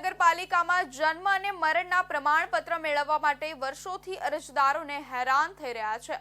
મહાનગરપાલિકામાં જન્મ અને મરણના પ્રમાણપત્ર મેળવવા માટે વર્ષોથી અરજદારોને હેરાન થઈ રહ્યા છે.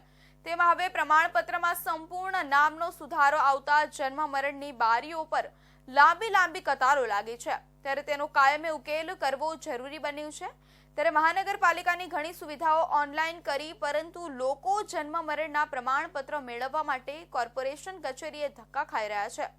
તેમાં હવે પ્રમાણપત્રમાં સંપૂર્ણ નામનો સુધારો આવતા જન્મ મરણની બારીઓ પર લાંબી લાંબી કતારો લાગી છે. ત્યારે તેનો કાયમે ઉકેલ કરવો જરૂરી બન્યું છે. ત્યારે મહાનગરપાલિકાની ઘણી સુવિધાઓ ઓનલાઈન કરી, પરંતુ લોકો જન્મ મરણના પ્રમાણપત્ર મેળવવા માટે કોર્પોરેશન કચેરીએ ધક્કા ખાઈ રહ્યા છે.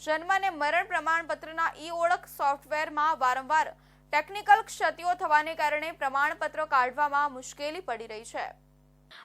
જન્મ અને મરણ પ્રમાણપત્રના ઈ ઓળખ સોફ્ટવેરમાં વારંવાર ટેકનિકલ ક્ષતિઓ થવાને કારણે પ્રમાણપત્ર કાઢવામાં મુશ્કેલી પડી રહી છે.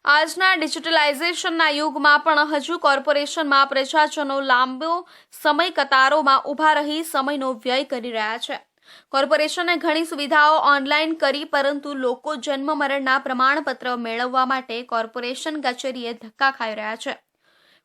આજના ડિજિટલાઇઝેશનના યુગમાં પણ હજુ કોર્પોરેશનમાં પ્રજાજનો લાંબો સમય કતારોમાં ઊભા રહી સમયનો વ્યય કરી રહ્યા છે. કોર્પોરેશને ઘણી સુવિધાઓ ઓનલાઈન કરી, પરંતુ લોકો જન્મ મરણના પ્રમાણપત્ર મેળવવા માટે કોર્પોરેશન કચેરીએ ધક્કા ખાઈ રહ્યા છે.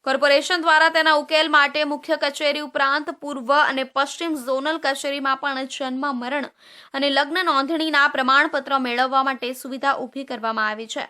કોર્પોરેશન દ્વારા તેના ઉકેલ માટે મુખ્ય કચેરી ઉપરાંત પૂર્વ અને પશ્ચિમ ઝોનલ કચેરીમાં પણ જન્મ, મરણ અને લગ્ન નોંધણીના પ્રમાણપત્ર મેળવવા માટે સુવિધા ઊભી કરવામાં આવી છે.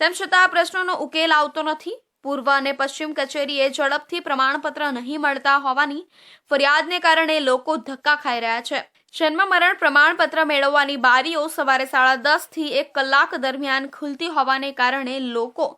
તેમ છતાં આ પ્રશ્નોનો ઉકેલ આવતો નથી. પૂર્વ અને પશ્ચિમ કચેરીએ ઝડપથી પ્રમાણપત્ર નહીં મળતા હોવાની ફરિયાદને કારણે લોકો ધક્કા ખાઈ રહ્યા છે. જન્મ, મરણ પ્રમાણપત્ર મેળવવાની બારીઓ સવારે સાડા દસથી એક કલાક દરમિયાન ખુલતી હોવાને કારણે લોકો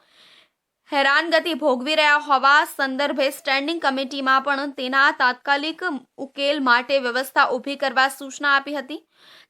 હેરાનગતિ ભોગવી રહ્યા હોવા સંદર્ભે સ્ટેન્ડિંગ કમિટીમાં પણ તેના તાત્કાલિક ઉકેલ માટે વ્યવસ્થા ઊભી કરવા સૂચના આપી હતી.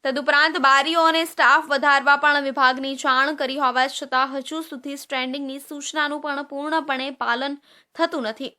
તદુપરાંત બારીઓ અને સ્ટાફ વધારવા પણ વિભાગની જાણ કરી હોવા છતાં હજુ સુધી સ્ટેન્ડિંગની સૂચનાનું પણ પૂર્ણપણે પાલન થતું નથી.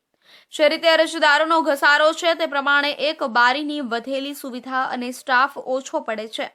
જે રીતે અરજદારોનો ઘસારો છે તે પ્રમાણે એક બારીની વધેલી સુવિધા અને સ્ટાફ ઓછો પડે છે,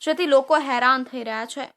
જેથી લોકો હેરાન થઈ રહ્યા છે.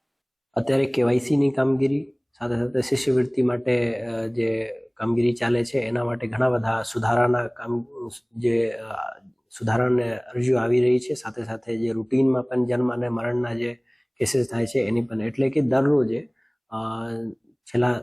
અત્યારે કેવાયસીની કામગીરી સાથે સાથે શિષ્યવૃત્તિ માટે જે કામગીરી ચાલે છે, એના માટે ઘણા બધા સુધારાના કામ, જે સુધારાને અરજીઓ આવી રહી છે. સાથે સાથે જે રૂટીનમાં પણ જન્મ અને મરણના જે કેસીસ થાય છે, એની પણ, એટલે કે દરરોજે છેલ્લા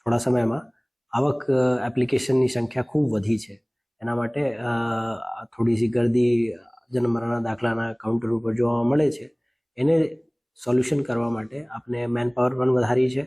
થોડા સમયમાં આવક એપ્લિકેશનની સંખ્યા ખૂબ વધી છે. એના માટે થોડી સી ગર્દી, જન્મ, મરણના દાખલાના કાઉન્ટર ઉપર જોવા મળે છે. એને સોલ્યુશન કરવા માટે આપણે મેન પાવર પણ વધારી છે.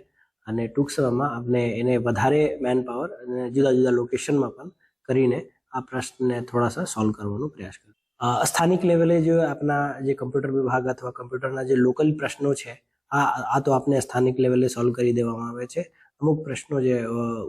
અને ટૂંક સમયમાં આપણે એને વધારે મેન પાવર અને જુદા જુદા લોકેશનમાં પણ કરીને આ પ્રશ્નને થોડા સા સોલ્વ કરવાનો પ્રયાસ કર્યો સ્થાનિક લેવલે જો આપણા જે કમ્પ્યુટર વિભાગ અથવા કમ્પ્યુટરના જે લોકલ પ્રશ્નો છે, આ આ તો આપણે સ્થાનિક લેવલે સોલ્વ કરી દેવામાં આવે છે. અમુક પ્રશ્નો જે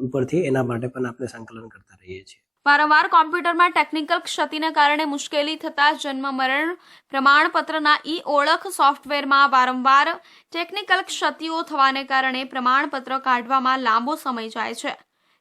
ઉપરથી એના માટે પણ આપણે સંકલન કરતા રહીએ છીએ. વારંવાર કોમ્પ્યુટરમાં ટેકનિકલ ક્ષતિને કારણે મુશ્કેલી થતા જન્મ મરણ પ્રમાણપત્રના ઈ ઓળખ સોફ્ટવેરમાં વારંવાર ટેકનિકલ ક્ષતિઓ થવાને કારણે પ્રમાણપત્ર કાઢવામાં લાંબો સમય જાય છે.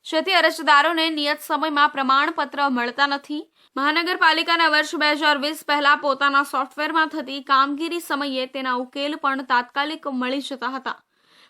જેથી અરજદારોને નિયત સમયમાં પ્રમાણપત્ર મળતા નથી. મહાનગરપાલિકાના વર્ષ બે હજાર વીસ પહેલા પોતાના સોફ્ટવેરમાં થતી કામગીરી સમયે તેના ઉકેલ પણ તાત્કાલિક મળી જતા હતા.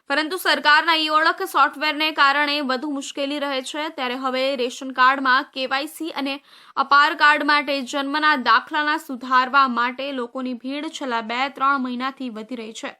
પરંતુ સરકારના ઈ ઓળખ સોફ્ટવેરને કારણે વધુ મુશ્કેલી રહે છે. ત્યારે હવે રેશન કાર્ડમાં કેવાયસી અને અપાર કાર્ડ માટે જન્મના દાખલાના સુધારવા માટે લોકોની ભીડ છેલ્લા બે, ત્રણ મહિનાથી વધી રહી છે.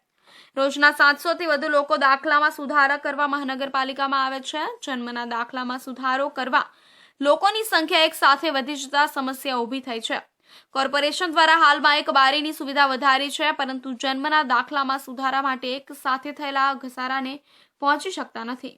રોજના સાતસોથી વધુ લોકો દાખલામાં સુધારા કરવા મહાનગરપાલિકામાં આવે છે. જન્મના દાખલામાં સુધારો કરવા લોકોની સંખ્યા એક સાથે વધી જતા સમસ્યા ઊભી થઈ છે. કોર્પોરેશન દ્વારા હાલમાં એક બારીની સુવિધા વધારી છે, પરંતુ જન્મના દાખલામાં સુધારા માટે એક સાથે થયેલા ઘસારાને પહોંચી શકતા નથી.